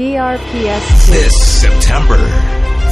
DRPS2. This September,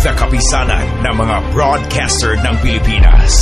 the kapisanan ng mga broadcaster ng Pilipinas,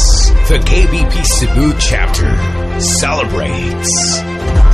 the KBP Cebu chapter, celebrates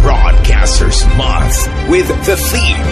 Broadcasters Month with the theme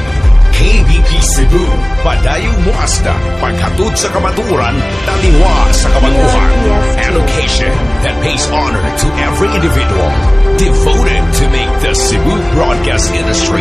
KBP Cebu, Padayong Muasta, Paghatod sa Kamaturan, Taliwa sa Kabaguhan, Education that pays honor to every individual, devoted to make the Cebu broadcast industry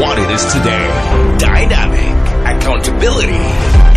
what it is today. Dynamic, accountability,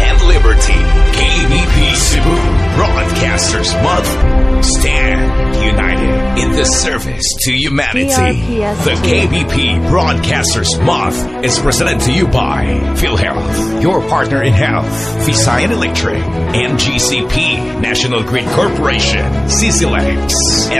and liberty. KBP Cebu Broadcasters Month. Stand united in the service to humanity. DRPS2. The KBP Broadcasters Month is presented to you by PhilHealth, your partner in health, Visayan Electric, NGCP, National Grid Corporation, CCLEX,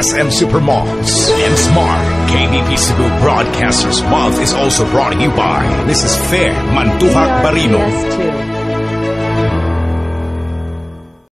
SM Supermalls, and Smart. KBP Cebu Broadcasters Month is also brought to you by Mrs. Fair Mantuhak Barino, DRPS2.